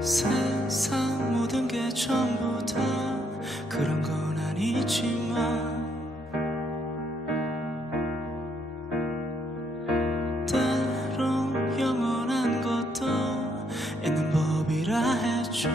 세상 모든 게 전부 다 그런 건 아니지만 때론 영원한 것도 있는 법이라 했죠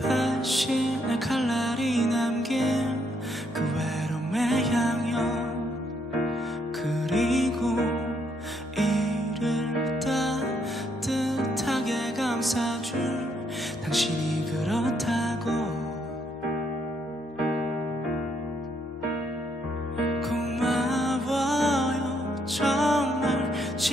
배신의 칼날이나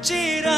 tirar.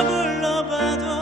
불러봐도